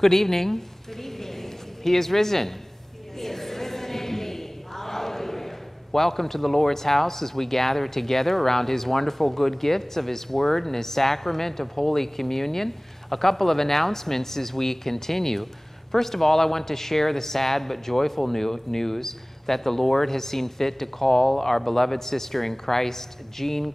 Good evening. Good evening. He is risen. He is risen indeed. Hallelujah. Welcome to the Lord's house as we gather together around his wonderful good gifts of his word and his sacrament of Holy Communion. A couple of announcements as we continue. First of all, I want to share the sad but joyful news that the Lord has seen fit to call our beloved sister in Christ, Jean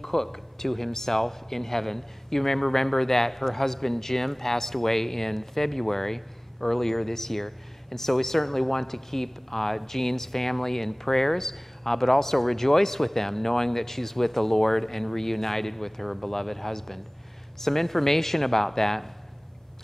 Cook, to himself in heaven. You remember, remember that her husband Jim passed away in February earlier this year. And so we certainly want to keep uh, Jean's family in prayers, uh, but also rejoice with them, knowing that she's with the Lord and reunited with her beloved husband. Some information about that.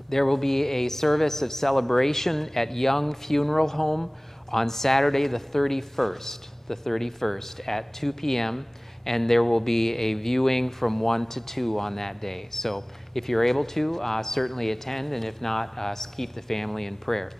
There will be a service of celebration at Young Funeral Home on Saturday, the 31st, the 31st at 2 p.m., and there will be a viewing from 1 to 2 on that day. So if you're able to, uh, certainly attend, and if not, uh, keep the family in prayer.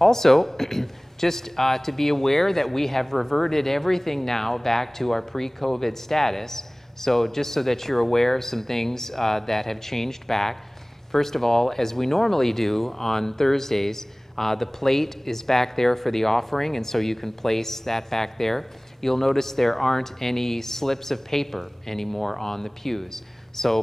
Also, just uh, to be aware that we have reverted everything now back to our pre COVID status. So, just so that you're aware of some things uh, that have changed back. First of all, as we normally do on Thursdays, uh, the plate is back there for the offering, and so you can place that back there. You'll notice there aren't any slips of paper anymore on the pews. So,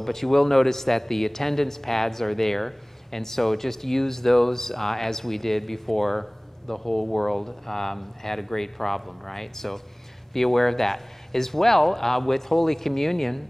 but you will notice that the attendance pads are there, and so just use those uh, as we did before the whole world um, had a great problem, right? So be aware of that. As well, uh, with Holy Communion,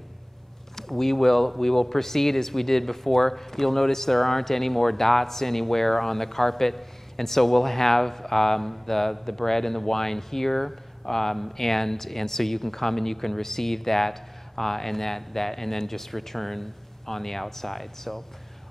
we will, we will proceed as we did before. You'll notice there aren't any more dots anywhere on the carpet. And so we'll have um, the, the bread and the wine here. Um, and, and so you can come and you can receive that, uh, and, that, that, and then just return on the outside. So,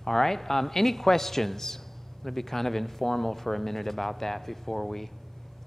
all right. Um, any questions? I'm going to be kind of informal for a minute about that before we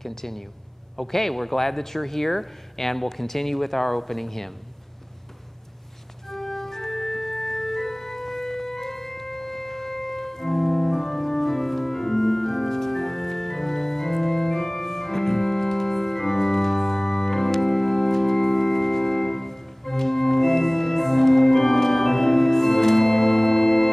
continue. Okay, we're glad that you're here, and we'll continue with our opening hymn.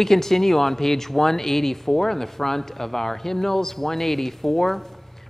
We continue on page 184 in the front of our hymnals, 184,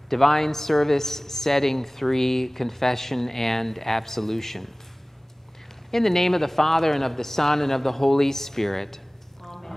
Divine Service, Setting 3, Confession and Absolution. In the name of the Father, and of the Son, and of the Holy Spirit. Amen.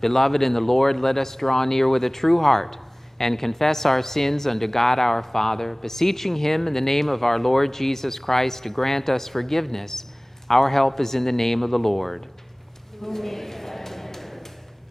Beloved in the Lord, let us draw near with a true heart and confess our sins unto God our Father, beseeching Him in the name of our Lord Jesus Christ to grant us forgiveness. Our help is in the name of the Lord.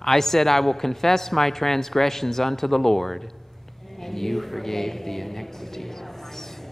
I said, I will confess my transgressions unto the Lord, and you forgave the iniquities of my sin.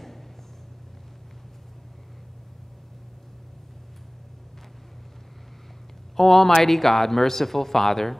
O Almighty God, merciful Father,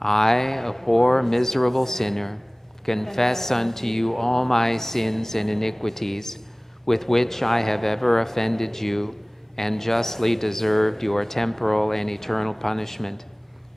I, a poor, miserable sinner, confess unto you all my sins and iniquities with which I have ever offended you, and justly deserved your temporal and eternal punishment.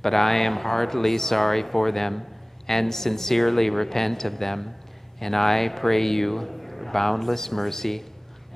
But I am heartily sorry for them and sincerely repent of them. And I pray you, boundless mercy,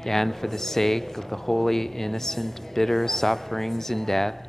and for the sake of the holy, innocent, bitter sufferings and death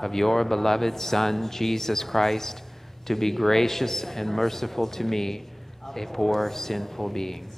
of your beloved Son, Jesus Christ, to be gracious and merciful to me, a poor, sinful being.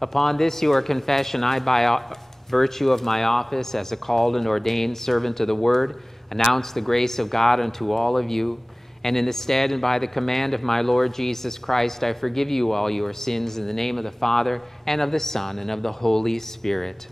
Upon this your confession, I, by virtue of my office as a called and ordained servant of the word, announce the grace of God unto all of you. And in the stead and by the command of my Lord Jesus Christ, I forgive you all your sins in the name of the Father, and of the Son, and of the Holy Spirit.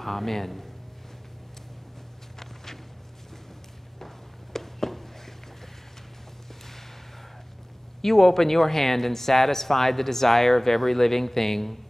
Amen. You open your hand and satisfy the desire of every living thing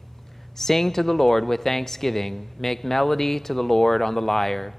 Sing to the Lord with thanksgiving. Make melody to the Lord on the lyre.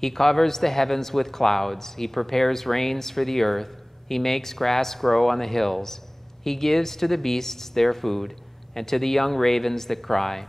He covers the heavens with clouds. He prepares rains for the earth. He makes grass grow on the hills. He gives to the beasts their food, and to the young ravens that cry.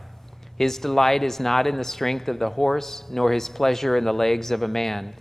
His delight is not in the strength of the horse, nor his pleasure in the legs of a man.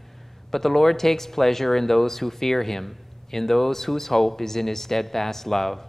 But the Lord takes pleasure in those who fear him, in those whose hope is in his steadfast love.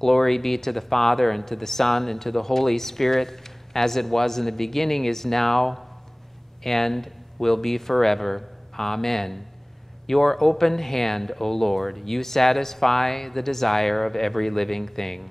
Glory be to the Father, and to the Son, and to the Holy Spirit, as it was in the beginning, is now, and will be forever. Amen. Your open hand, O Lord, you satisfy the desire of every living thing.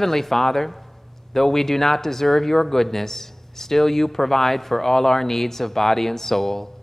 Heavenly Father, though we do not deserve your goodness, still you provide for all our needs of body and soul.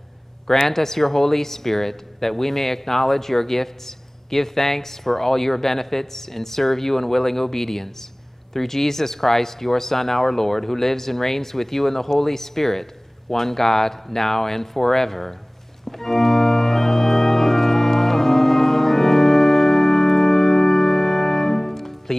Grant us your Holy Spirit that we may acknowledge your gifts, give thanks for all your benefits, and serve you in willing obedience. Through Jesus Christ, your Son, our Lord, who lives and reigns with you in the Holy Spirit, one God, now and forever.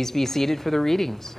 Please be seated for the readings.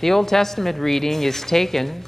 The Old Testament reading is taken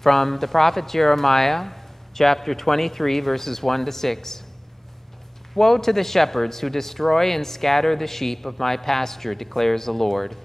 from the prophet Jeremiah, chapter 23, verses 1 to 6. Woe to the shepherds who destroy and scatter the sheep of my pasture, declares the Lord.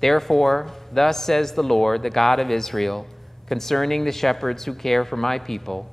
Therefore, thus says the Lord, the God of Israel, concerning the shepherds who care for my people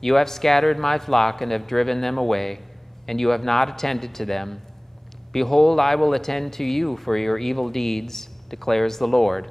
You have scattered my flock and have driven them away, and you have not attended to them. Behold, I will attend to you for your evil deeds, declares the Lord.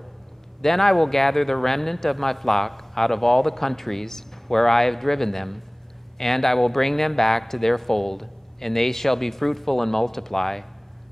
Then I will gather the remnant of my flock out of all the countries where I have driven them, and I will bring them back to their fold, and they shall be fruitful and multiply.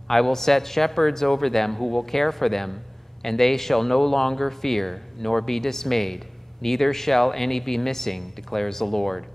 I will set shepherds over them who will care for them, and they shall no longer fear, nor be dismayed, neither shall any be missing, declares the Lord.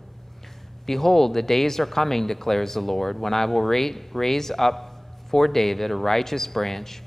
Behold, the days are coming, declares the Lord, when I will raise up for David a righteous branch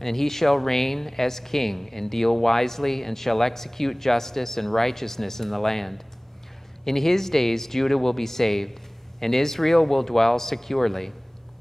and he shall reign as king and deal wisely and shall execute justice and righteousness in the land. In his days Judah will be saved, and Israel will dwell securely.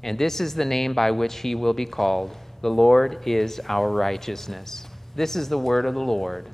And this is the name by which he will be called The Lord is our righteousness. This is the word of the Lord.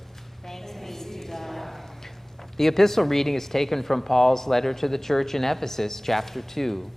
Thanks be to God. The epistle reading is taken from Paul's letter to the church in Ephesus, chapter 2.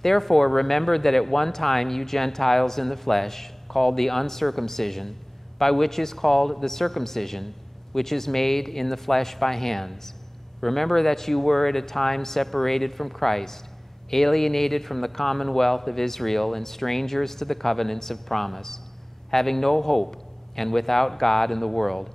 Therefore, remember that at one time you Gentiles in the flesh, called the uncircumcision, by which is called the circumcision, which is made in the flesh by hands. Remember that you were at a time separated from Christ, alienated from the commonwealth of Israel, and strangers to the covenants of promise, having no hope and without God in the world.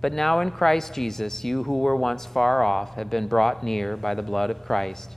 But now in Christ Jesus, you who were once far off have been brought near by the blood of Christ.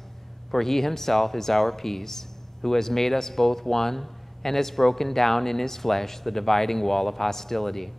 For he himself is our peace, who has made us both one and has broken down in his flesh the dividing wall of hostility,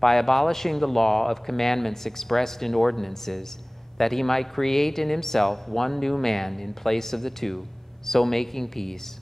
by abolishing the law of commandments expressed in ordinances, that he might create in himself one new man in place of the two, so making peace,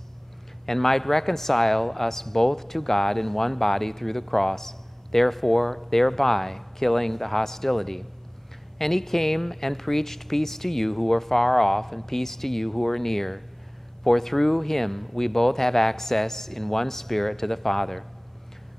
and might reconcile us both to God in one body through the cross, therefore, thereby killing the hostility. And he came and preached peace to you who are far off, and peace to you who are near. For through him we both have access in one spirit to the Father.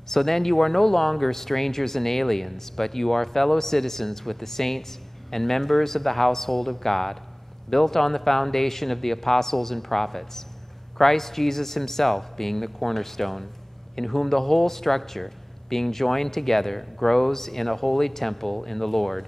So then you are no longer strangers and aliens, but you are fellow citizens with the saints and members of the household of God, built on the foundation of the apostles and prophets, Christ Jesus himself being the cornerstone, in whom the whole structure, being joined together, grows in a holy temple in the Lord.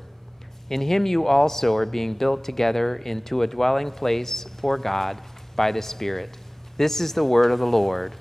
In him you also are being built together into a dwelling place for God by the Spirit. This is the word of the Lord.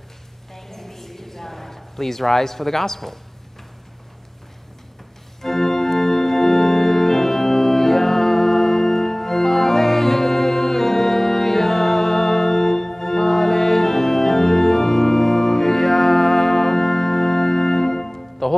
Thanks be to God. Please rise for the gospel.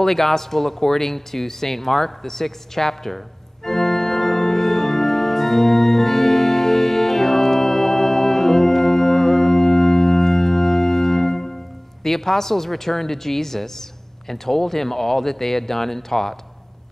Holy Gospel according to St. Mark, the sixth chapter. The apostles returned to Jesus and told him all that they had done and taught.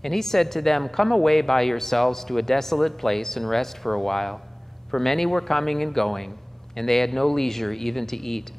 And he said to them, Come away by yourselves to a desolate place and rest for a while. For many were coming and going, and they had no leisure even to eat.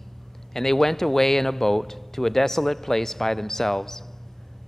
And they went away in a boat to a desolate place by themselves.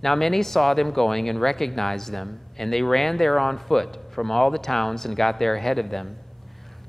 Now many saw them going and recognized them, and they ran there on foot from all the towns and got there ahead of them.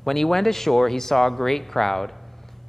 When he went ashore, he saw a great crowd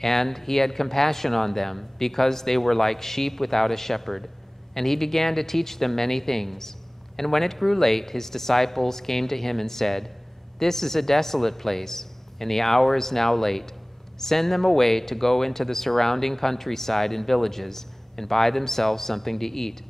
and he had compassion on them, because they were like sheep without a shepherd. And he began to teach them many things. And when it grew late, his disciples came to him and said, This is a desolate place, and the hour is now late. Send them away to go into the surrounding countryside and villages, and buy themselves something to eat.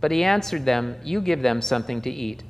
But he answered them, You give them something to eat.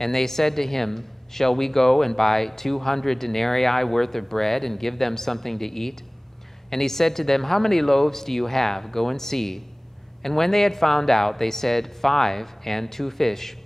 And they said to him, Shall we go and buy two hundred denarii worth of bread and give them something to eat? And he said to them, How many loaves do you have? Go and see. And when they had found out, they said, Five and two fish.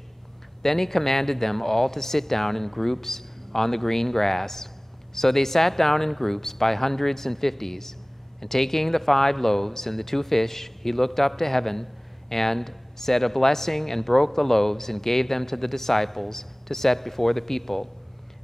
Then he commanded them all to sit down in groups on the green grass. So they sat down in groups by hundreds and fifties. And taking the five loaves and the two fish, he looked up to heaven and said a blessing and broke the loaves and gave them to the disciples to set before the people.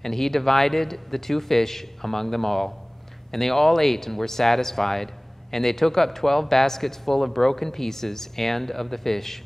And he divided the two fish among them all. And they all ate and were satisfied. And they took up twelve baskets full of broken pieces and of the fish.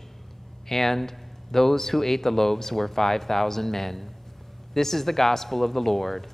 And those who ate the loaves were 5,000 men. This is the gospel of the Lord.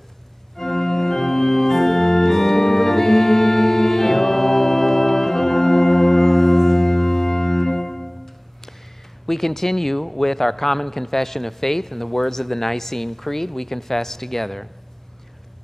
We continue with our common confession of faith in the words of the Nicene Creed. We confess together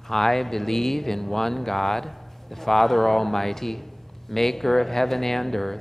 I believe in one God, the Father Almighty, maker of heaven and earth,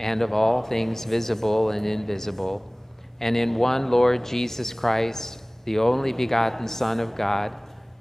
and of all things visible and invisible, and in one Lord Jesus Christ, the only begotten Son of God,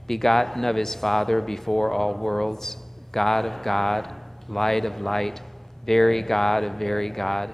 begotten of his Father before all worlds, God of God, light of light, very God of very God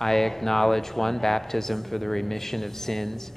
I acknowledge one baptism for the remission of sins,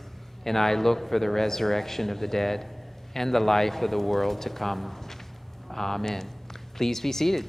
and I look for the resurrection of the dead and the life of the world to come. Amen. Please be seated.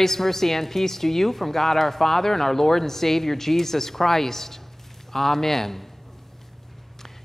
Grace, mercy, and peace to you from God our Father and our Lord and Savior Jesus Christ. Amen.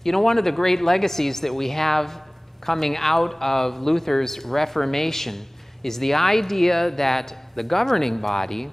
You know, one of the great legacies that we have coming out of Luther's Reformation is the idea that the governing body,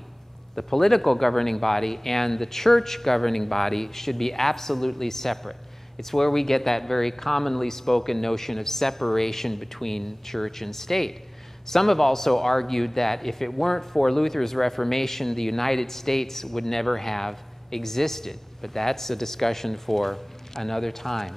the political governing body, and the church governing body should be absolutely separate. It's where we get that very commonly spoken notion of separation between church and state. Some have also argued that if it weren't for Luther's Reformation, the United States would never have existed. But that's a discussion for another time.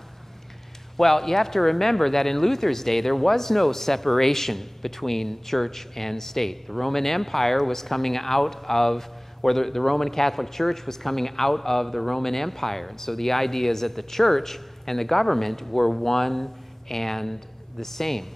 Well, you have to remember that in Luther's day, there was no separation between church and state. The Roman Empire was coming out of, or the, the, Roman Catholic Church was coming out of the Roman Empire. And so the idea is that the church and the government were one and the same.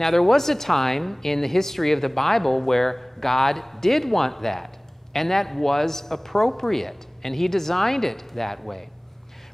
Now, there was a time in the history of the Bible where God did want that, and that was appropriate, and He designed it that way.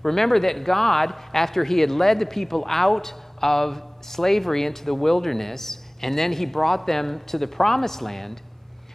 Remember that God, after He had led the people out of slavery into the wilderness, and then He brought them to the promised land,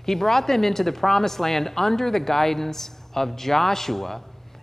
He brought them into the promised land under the guidance of Joshua,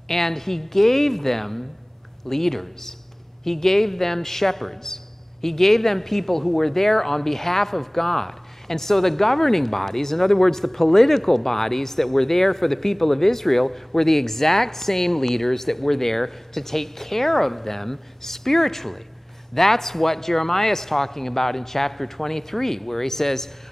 and He gave them leaders, He gave them shepherds. He gave them people who were there on behalf of God. And so the governing bodies, in other words, the political bodies that were there for the people of Israel, were the exact same leaders that were there to take care of them spiritually. That's what Jeremiah is talking about in chapter 23, where he says,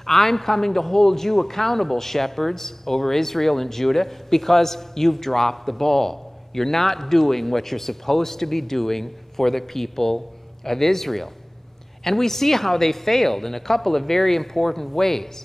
I'm coming to hold you accountable, shepherds over Israel and Judah, because you've dropped the ball. You're not doing what you're supposed to be doing for the people of Israel. And we see how they failed in a couple of very important ways.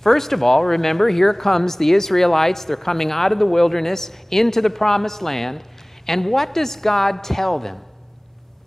First of all, remember, here comes the Israelites. They're coming out of the wilderness into the promised land. And what does God tell them?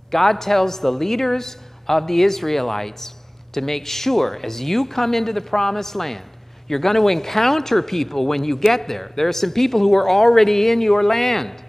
God tells the leaders of the Israelites to make sure as you come into the promised land, you're going to encounter people when you get there. There are some people who are already in your land.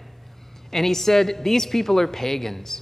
And he said, These people are pagans,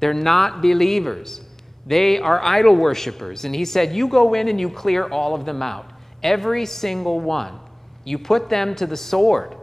they're not believers. They are idol worshippers. And he said, You go in and you clear all of them out, every single one. You put them to the sword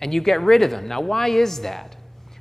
and you get rid of them. Now, why is that?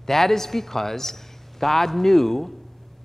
That is because God knew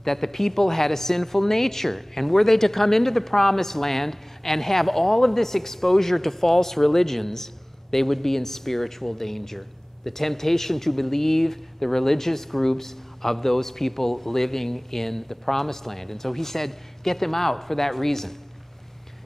that the people had a sinful nature. And were they to come into the promised land and have all of this exposure to false religions, they would be in spiritual danger. The temptation to believe the religious groups of those people living in the promised land. And so he said, get them out for that reason.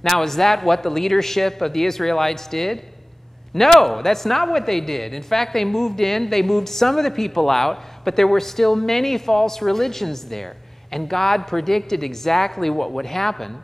Now, is that what the leadership of the Israelites did? No, that's not what they did. In fact, they moved in, they moved some of the people out, but there were still many false religions there. And God predicted exactly what would happen.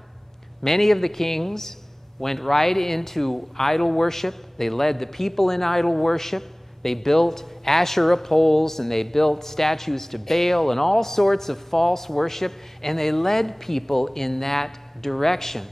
Many of the kings went right into idol worship, they led the people in idol worship. They built Asherah poles and they built statues to Baal and all sorts of false worship, and they led people in that direction.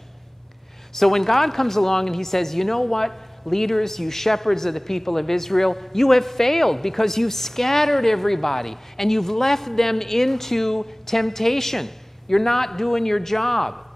So when God comes along and he says, You know what, leaders, you shepherds of the people of Israel, you have failed because you've scattered everybody and you've left them into temptation. You're not doing your job.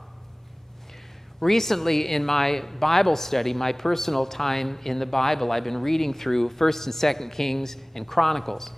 Recently, in my Bible study, my personal time in the Bible, I've been reading through 1st and 2nd Kings and Chronicles.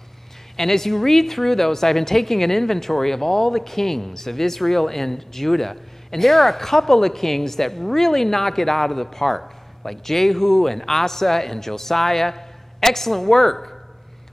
And as you read through those, I've been taking an inventory of all the kings of Israel and Judah. And there are a couple of kings that really knock it out of the park, like Jehu and Asa and Josiah. Excellent work.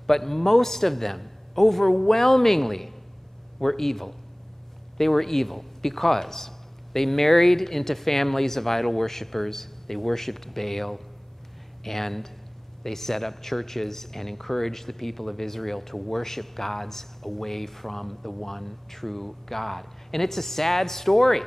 But most of them, overwhelmingly, were evil. They were evil because they married into families of idol worshippers. They worshiped Baal. And they set up churches and encouraged the people of Israel to worship gods away from the one true God. And it's a sad story.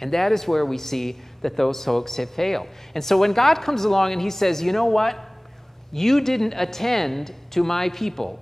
And that is where we see that those folks have failed. And so when God comes along and he says, you know what? You didn't attend to my people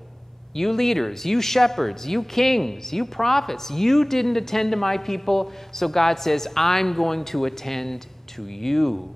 you leaders, you shepherds, you kings, you prophets, you didn't attend to my people, so God says, I'm going to attend to you.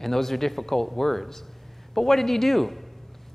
And those are difficult words. But what did he do?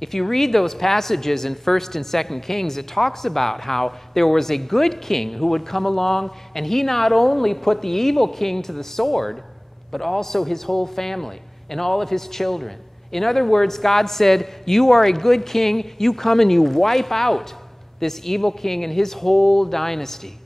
If you read those passages in 1st and 2nd Kings, it talks about how there was a good king who would come along, and he not only put the evil king to the sword, but also his whole family and all of his children in other words, God said, You are a good king. You come and you wipe out this evil king and his whole dynasty.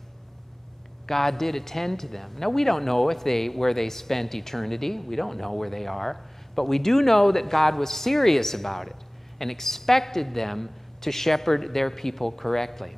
God did attend to them. Now, we don't know if they, where they spent eternity. We don't know where they are. But we do know that God was serious about it and expected them to shepherd their people correctly.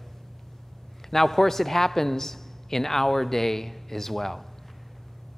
Now, of course, it happens in our day as well.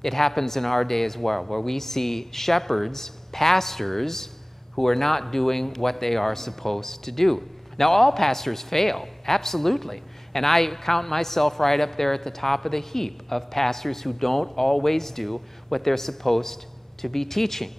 It happens in our day as well, where we see shepherds, pastors, who are not doing what they are supposed to do. Now, all pastors fail, absolutely. And I count myself right up there at the top of the heap of pastors who don't always do what they're supposed to be teaching.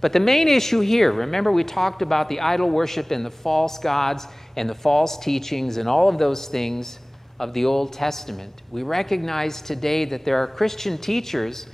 But the main issue here, remember we talked about the idol worship and the false gods and the false teachings and all of those things of the Old Testament. We recognize today that there are Christian teachers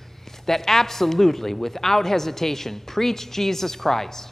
that absolutely, without hesitation, preach Jesus Christ.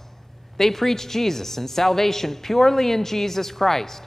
They preach Jesus and salvation purely in Jesus Christ.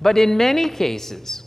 But in many cases,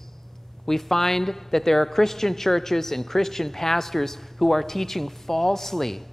we find that there are Christian churches and Christian pastors who are teaching falsely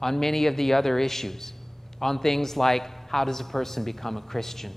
on many of the other issues, on things like how does a person become a Christian?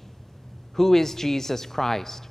Who is Jesus Christ?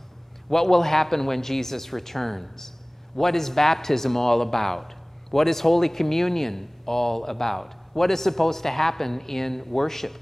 What will happen when Jesus returns? What is baptism all about? What is Holy Communion all about? What is supposed to happen in worship?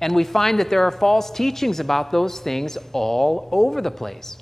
And we find that there are false teachings about those things all over the place.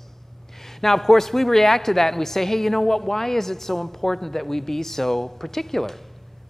Now, of course, we react to that and we say, hey, you know what? Why is it so important that we be so particular?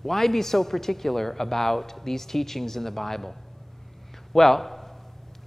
Why be so particular about these teachings in the Bible? Well,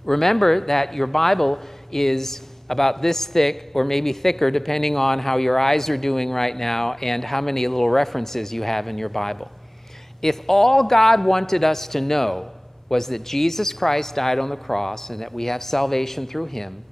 remember that your Bible is about this thick or maybe thicker, depending on how your eyes are doing right now and how many little references you have in your Bible. If all God wanted us to know was that Jesus Christ died on the cross and that we have salvation through him,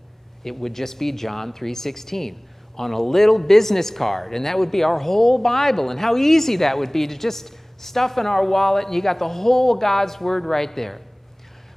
it would just be John 3:16 on a little business card, and that would be our whole Bible. And how easy that would be to just stuff in our wallet, and you got the whole God's Word right there.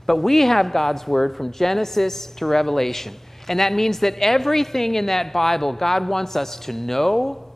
But we have God's Word from Genesis to Revelation. And that means that everything in that Bible, God wants us to know,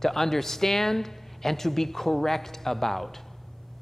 to understand, and to be correct about.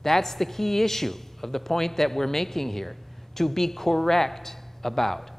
That's the key issue of the point that we're making here to be correct about.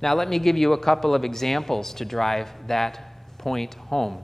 Now, let me give you a couple of examples to drive that point home.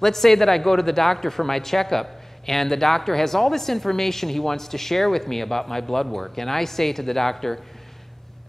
Let's say that I go to the doctor for my checkup, and the doctor has all this information he wants to share with me about my blood work. And I say to the doctor,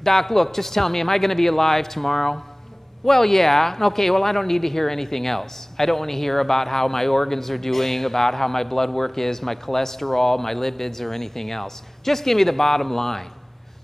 Doc, look, just tell me, am I going to be alive tomorrow? Well, yeah. Okay, well, I don't need to hear anything else. I don't want to hear about how my organs are doing, about how my blood work is, my cholesterol, my lipids, or anything else. Just give me the bottom line.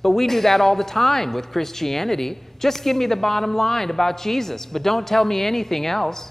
But we do that all the time with Christianity. Just give me the bottom line about Jesus, but don't tell me anything else.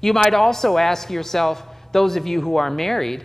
You might also ask yourself, those of you who are married,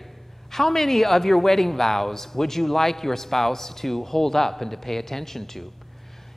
how many of your wedding vows would you like your spouse to hold up and to pay attention to?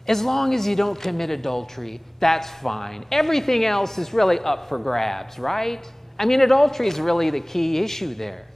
As long as you don't commit adultery, that's fine. Everything else is really up for grabs, right? I mean, adultery is really the key issue there.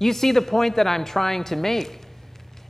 You see the point that I'm trying to make.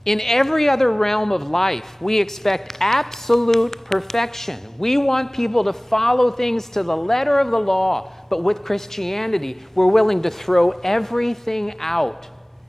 In every other realm of life, we expect absolute perfection. We want people to follow things to the letter of the law. But with Christianity, we're willing to throw everything out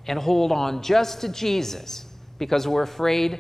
and hold on just to Jesus because we're afraid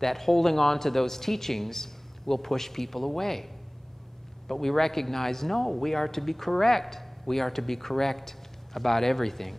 that holding on to those teachings will push people away. But we recognize no, we are to be correct. We are to be correct about everything.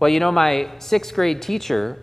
Well, you know, my sixth grade teacher,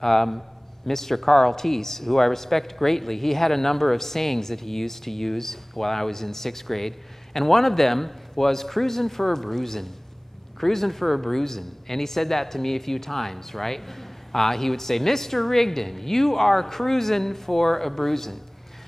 um, Mr. Carl Teese, who I respect greatly, he had a number of sayings that he used to use while I was in sixth grade. And one of them was cruising for a bruising. Cruising for a bruising. And he said that to me a few times, right? Uh, he would say, Mr. Rigdon, you are cruising for a bruising.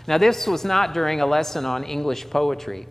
Now, this was not during a lesson on English poetry.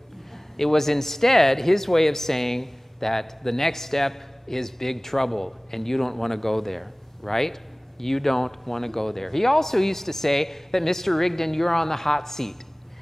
It was instead his way of saying that the next step is big trouble and you don't want to go there, right? You don't want to go there. He also used to say that, Mr. Rigdon, you're on the hot seat.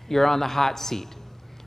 You're on the hot seat.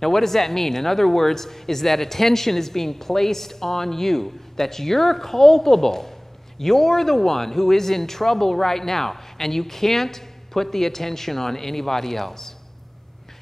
Now, what does that mean? In other words, is that attention is being placed on you, that you're culpable. You're the one who is in trouble right now, and you can't put the attention on anybody else.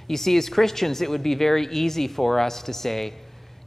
You see, as Christians, it would be very easy for us to say,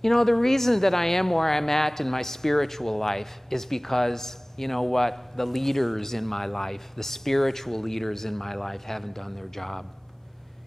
you know, the reason that I am where I'm at in my spiritual life is because, you know what, the leaders in my life, the spiritual leaders in my life haven't done their job.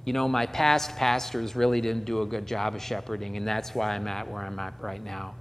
You know, my past pastors really didn't do a good job of shepherding, and that's why I'm at where I'm at right now.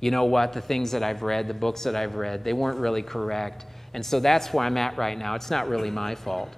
You know what, the things that I've read, the books that I've read, they weren't really correct. And so that's where I'm at right now. It's not really my fault.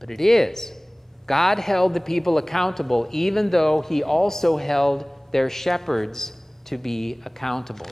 But it is. God held the people accountable, even though He also held their shepherds to be accountable.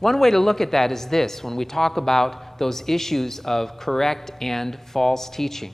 One way to look at that is this when we talk about those issues of correct and false teaching.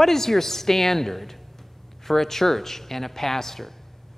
What is your standard for a church and a pastor?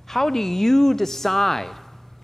How do you decide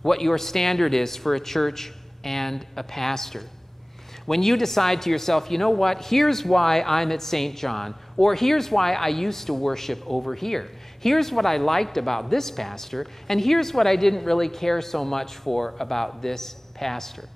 what your standard is for a church and a pastor? When you decide to yourself, you know what, here's why I'm at St. John, or here's why I used to worship over here. Here's what I liked about this pastor, and here's what I didn't really care so much for about this pastor.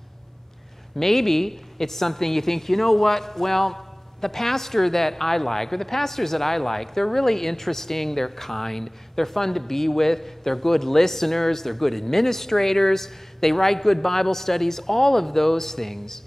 Maybe it's something you think, you know what, well, the pastor that I like, or the pastors that I like, they're really interesting, they're kind, they're fun to be with, they're good listeners, they're good administrators, they write good Bible studies, all of those things.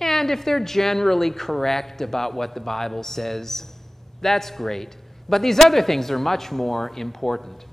And if they're generally correct about what the Bible says, that's great. But these other things are much more important.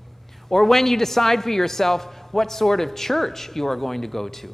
Or when you decide for yourself what sort of church you are going to go to.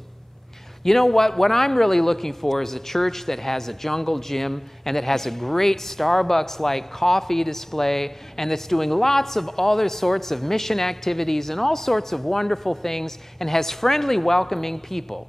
You know what? What I'm really looking for is a church that has a jungle gym and that has a great Starbucks like coffee display and that's doing lots of other sorts of mission activities and all sorts of wonderful things and has friendly, welcoming people.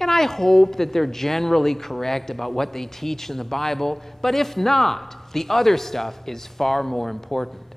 And I hope that they're generally correct about what they teach in the Bible, but if not, the other stuff is far more important.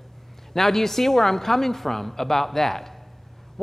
Now, do you see where I'm coming from about that?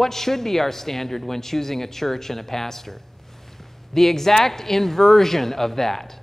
What should be our standard when choosing a church and a pastor? The exact inversion of that.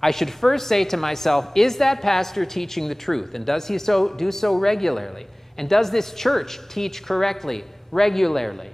I should first say to myself, is that pastor teaching the truth? And does he so do so regularly? And does this church teach correctly, regularly?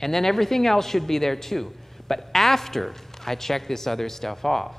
And then everything else should be there too. But after I check this other stuff off.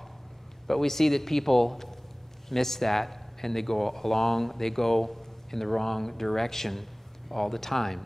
But we see that people miss that and they go along, they go in the wrong direction all the time.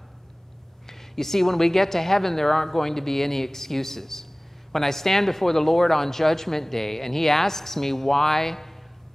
You see, when we get to heaven, there aren't going to be any excuses. When I stand before the Lord on Judgment Day and He asks me why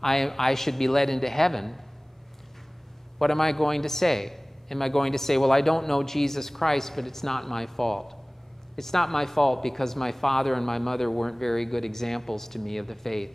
I, I should be led into heaven, what am I going to say? Am I going to say, Well, I don't know Jesus Christ, but it's not my fault? It's not my fault because my father and my mother weren't very good examples to me of the faith.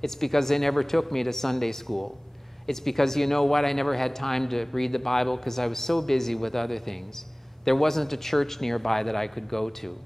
It's because they never took me to Sunday school. It's because, you know what, I never had time to read the Bible because I was so busy with other things. There wasn't a church nearby that I could go to.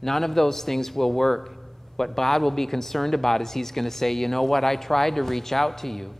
None of those things will work. What God will be concerned about is He's going to say, You know what? I tried to reach out to you.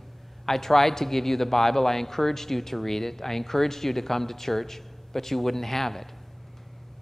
I tried to give you the Bible. I encouraged you to read it. I encouraged you to come to church, but you wouldn't have it.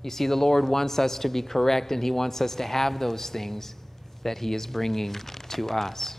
You see, the Lord wants us to be correct, and He wants us to have those things that He is bringing to us.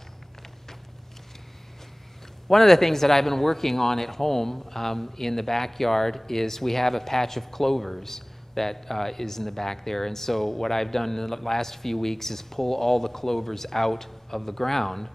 One of the things that I've been working on at home um, in the backyard is we have a patch of clovers that uh, is in the back there. And so, what I've done in the last few weeks is pull all the clovers out of the ground.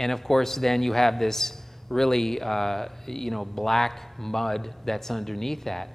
And of course, then you have this really, uh, you know, black mud that's underneath that.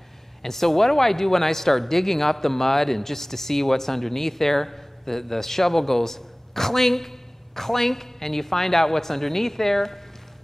And so, what do I do when I start digging up the mud and just to see what's underneath there? The, the shovel goes clink, clink, and you find out what's underneath there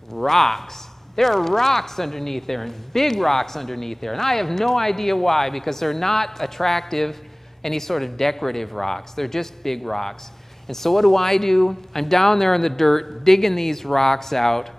rocks. There are rocks underneath there and big rocks underneath there. And I have no idea why because they're not attractive, any sort of decorative rocks. They're just big rocks. And so what do I do? I'm down there in the dirt digging these rocks out,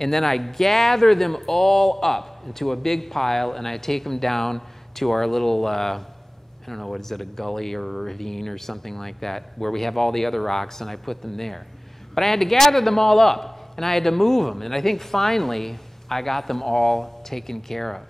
and then I gather them all up into a big pile and I take them down to our little, uh, I don't know, what is it, a gully or a ravine or something like that, where we have all the other rocks and I put them there. But I had to gather them all up and I had to move them. And I think finally I got them all taken care of.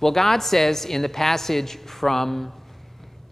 Well, God says in the passage from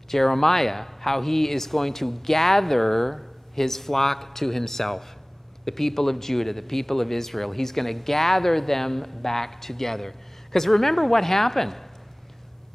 Jeremiah how he is going to gather his flock to himself, the people of Judah, the people of Israel. He's going to gather them back together. Because remember what happened.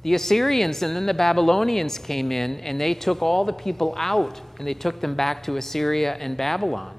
The Assyrians and then the Babylonians came in and they took all the people out and they took them back to Assyria and Babylon.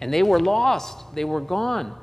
And they were lost, they were gone.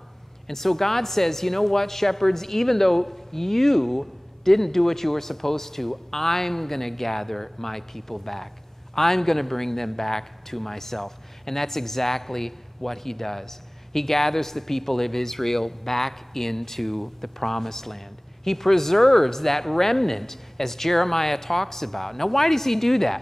And so God says, you know what, shepherds, even though you didn't do what you were supposed to, I'm going to gather my people back. I'm going to bring them back to myself. And that's exactly what he does. He gathers the people of Israel back into the promised land. He preserves that remnant as Jeremiah talks about. Now, why does he do that?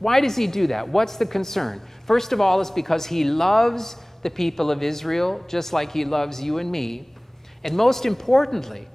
Why does he do that? What's the concern? First of all, it's because he loves the people of Israel just like he loves you and me. And most importantly,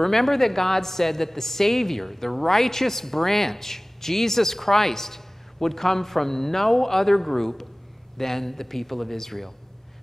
Remember that God said that the Savior, the righteous branch, Jesus Christ, would come from no other group than the people of Israel.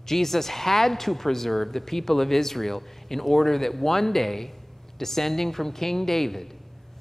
Jesus had to preserve the people of Israel in order that one day, descending from King David,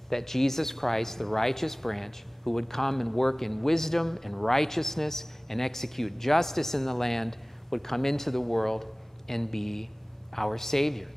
that Jesus Christ, the righteous branch, who would come and work in wisdom and righteousness and execute justice in the land, would come into the world and be our Savior.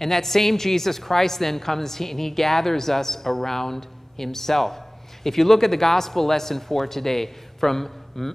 And that same Jesus Christ then comes and he gathers us around himself. If you look at the gospel lesson for today from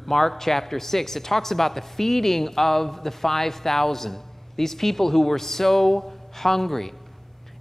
Mark chapter 6, it talks about the feeding of the 5,000, these people who were so hungry.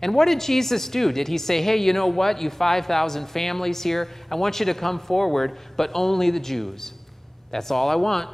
And what did Jesus do? Did he say, hey, you know what, you 5,000 families here, I want you to come forward, but only the Jews? That's all I want,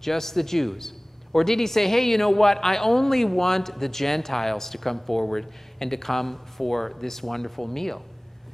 just the Jews. Or did he say, hey, you know what? I only want the Gentiles to come forward and to come for this wonderful meal?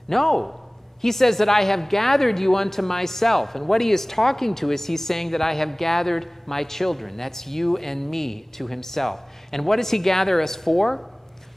No. He says that I have gathered you unto myself. And what he is talking to is he's saying that I have gathered my children. That's you and me to himself. And what does he gather us for?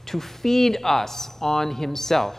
To feed us on himself,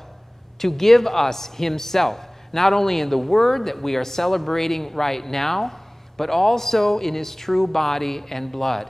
to give us himself, not only in the word that we are celebrating right now but also in his true body and blood.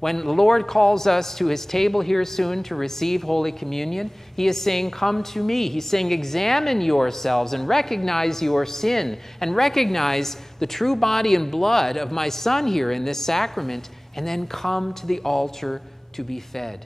When the Lord calls us to his table here soon to receive Holy Communion, he is saying, Come to me. He's saying, Examine yourselves and recognize your sin and recognize the true body and blood of my Son here in this sacrament, and then come to the altar to be fed.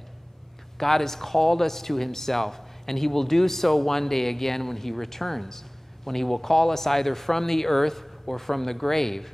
God has called us to himself, and he will do so one day again when he returns, when he will call us either from the earth or from the grave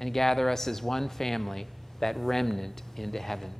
and gather us as one family, that remnant, into heaven.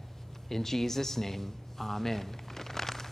In Jesus' name, amen.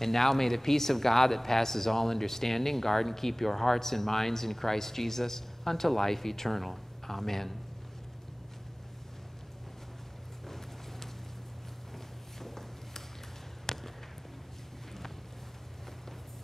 And now may the peace of God that passes all understanding guard and keep your hearts and minds in Christ Jesus unto life eternal. Amen.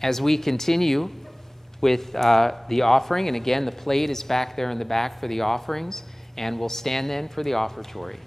As we continue with uh, the offering, and again, the plate is back there in the back for the offerings. And we'll stand then for the offertory.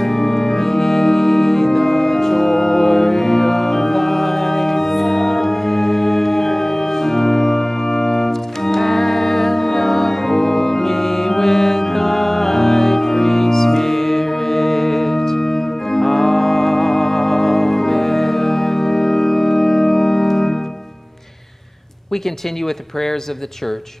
Continue with the prayers of the church.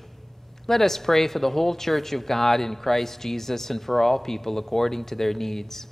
Let us pray for the whole church of God in Christ Jesus and for all people according to their needs.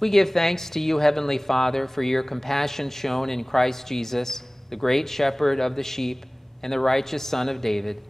We give thanks to you, Heavenly Father, for your compassion shown in Christ Jesus, the great shepherd of the sheep and the righteous Son of David.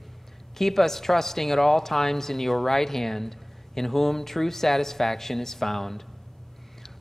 Keep us trusting at all times in your right hand, in whom true satisfaction is found.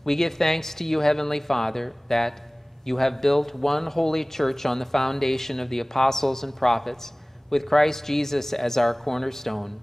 We give thanks to you, Heavenly Father, that you have built one holy church on the foundation of the apostles and prophets, with Christ Jesus as our cornerstone.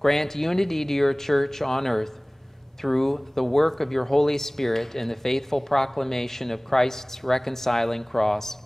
Grant unity to your church on earth through the work of your Holy Spirit and the faithful proclamation of Christ's reconciling cross.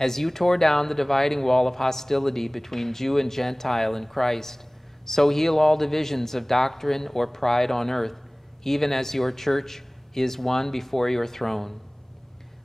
As you tore down the dividing wall of hostility between Jew and Gentile in Christ, so heal all divisions of doctrine or pride on earth, even as your church is one before your throne.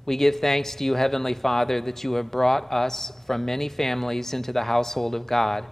We give thanks to you, Heavenly Father, that you have brought us from many families into the household of God.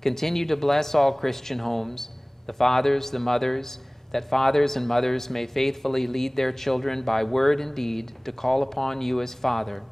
Continue to bless all Christian homes, the fathers, the mothers, that fathers and mothers may faithfully lead their children by word and deed to call upon you as Father.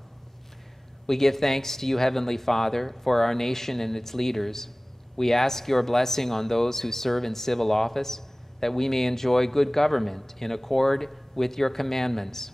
We give thanks to you, Heavenly Father, for our nation and its leaders. We ask your blessing on those who serve in civil office, that we may enjoy good government in accord with your commandments.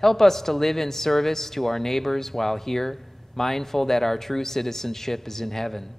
Help us to live in service to our neighbors while here, mindful that our true citizenship is in heaven.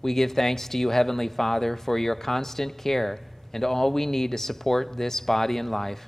We give thanks to you, Heavenly Father, for your constant care and all we need to support this body and life.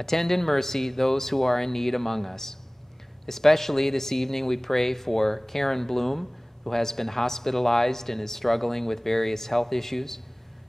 Attend in mercy those who are in need among us. Especially this evening, we pray for Karen Bloom, who has been hospitalized and is struggling with various health issues.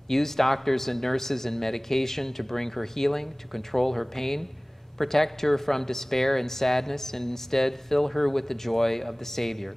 Use doctors and nurses and medication to bring her healing, to control her pain, protect her from despair and sadness, and instead fill her with the joy of the Savior.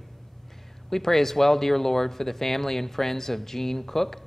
We pray as well, dear Lord, for the family and friends of Jean Cook.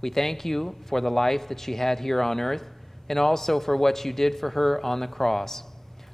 We thank you for the life that she had here on earth and also for what you did for her on the cross.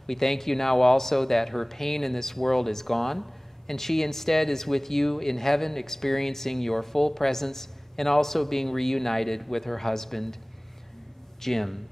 We thank you now also that her pain in this world is gone, and she instead is with you in heaven, experiencing your full presence and also being reunited with her husband, Jim.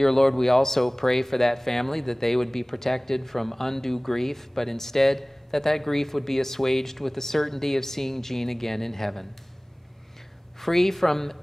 Dear Lord, we also pray for that family that they would be protected from undue grief, but instead that that grief would be assuaged with the certainty of seeing Jean again in heaven. Free from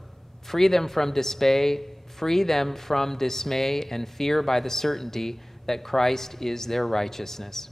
free them from dismay, free them from dismay and fear by the certainty that Christ is their righteousness.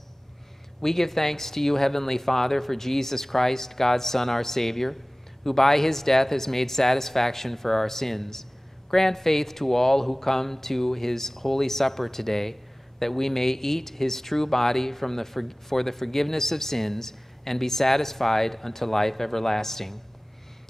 We give thanks to you, Heavenly Father, for Jesus Christ, God's Son, our Savior, who by his death has made satisfaction for our sins. Grant faith to all who come to his holy supper today, that we may eat his true body from the for, for the forgiveness of sins and be satisfied unto life everlasting.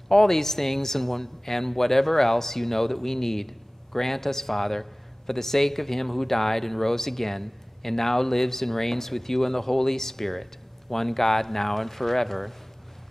All these things and, one, and whatever else you know that we need Grant us, Father, for the sake of him who died and rose again, and now lives and reigns with you in the Holy Spirit, one God, now and forever.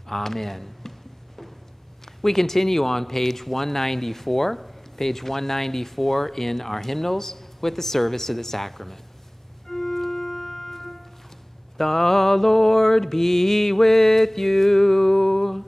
Amen. We continue on page 194, page 194 in our hymnals with the service of the sacrament. The Lord be with you.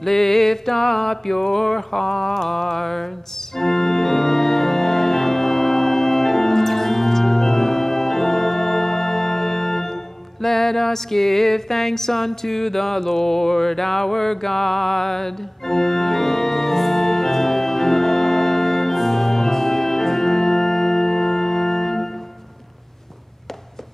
Lift up your hearts. Let us give thanks unto the Lord our God.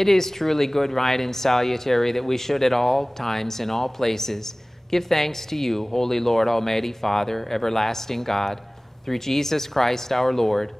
It is truly good, right, and salutary that we should at all times, in all places, give thanks to you, Holy Lord, Almighty Father, everlasting God, through Jesus Christ our Lord,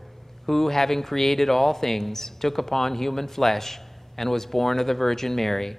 who, having created all things, took upon human flesh and was born of the Virgin Mary.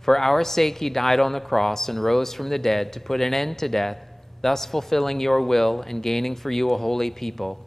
For our sake he died on the cross and rose from the dead to put an end to death, thus fulfilling your will and gaining for you a holy people.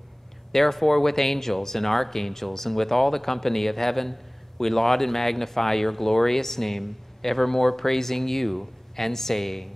Therefore, with angels and archangels and with all the company of heaven, we laud and magnify your glorious name, evermore praising you and saying,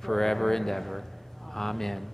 forever and ever. Amen.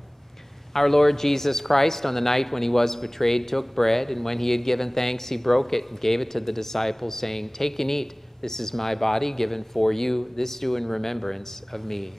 Our Lord Jesus Christ, on the night when he was betrayed, took bread, and when he had given thanks, he broke it and gave it to the disciples, saying, Take and eat. This is my body given for you. This do in remembrance of me.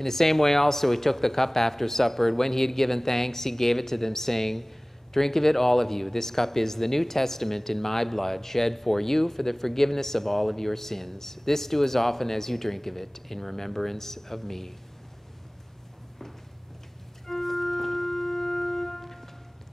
In the same way, also, he took the cup after supper, and when he had given thanks, he gave it to them, saying, Drink of it, all of you. This cup is the New Testament in my blood, shed for you for the forgiveness of all of your sins. This do as often as you drink of it in remembrance of me.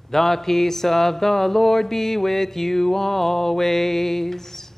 The peace of the Lord be with you always.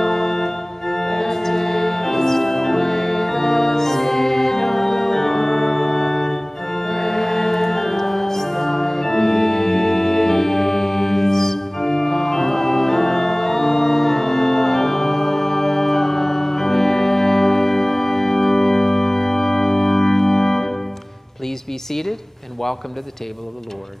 Welcome to the table of the Lord.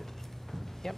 Yep.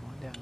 Come on down.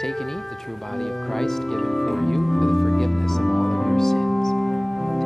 Take and eat the true body of Christ given for you for the forgiveness of all of your sins.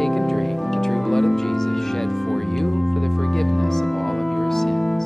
Take and drink the true blood of Jesus shed for you for the forgiveness of all of your sins.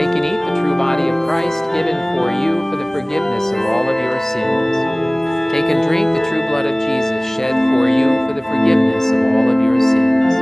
Take and eat the true body of Christ given for you for the forgiveness of all of your sins. Take and drink the true blood of Jesus shed for you for the forgiveness of all of your sins.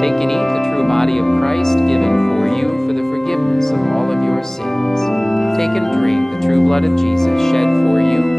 Take and eat the true body of Christ given for you for the forgiveness of all of your sins. Take and drink the true blood of Jesus shed for you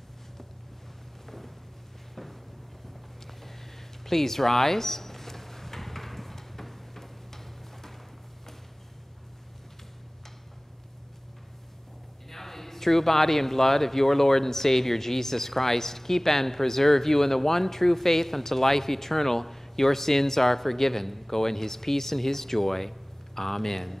true body and blood of your Lord and Savior Jesus Christ, keep and preserve you in the one true faith unto life eternal. Your sins are forgiven. Go in his peace and his joy. Amen.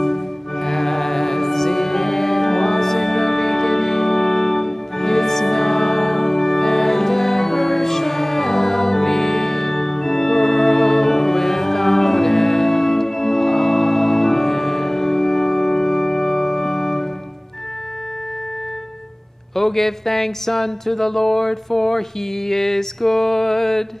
give thanks unto the Lord, for he is good.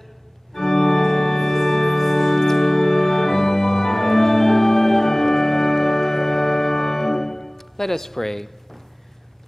Let us pray.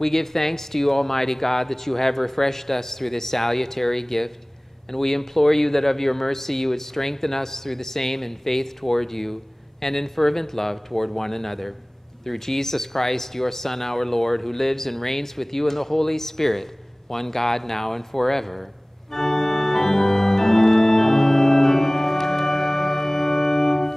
We give thanks to you, Almighty God, that you have refreshed us through this salutary gift, and we implore you that of your mercy you would strengthen us through the same in faith toward you and in fervent love toward one another through Jesus Christ, your Son, our Lord, who lives and reigns with you in the Holy Spirit, one God, now and forever.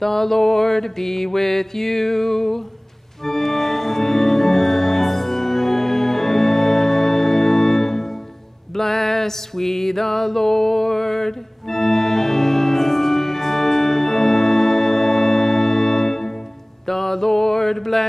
The Lord be with you. Bless we the Lord.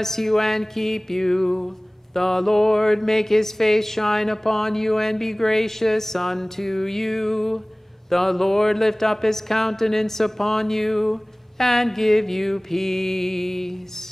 Bless you and keep you. The Lord make his face shine upon you and be gracious unto you. The Lord lift up his countenance upon you and give you peace.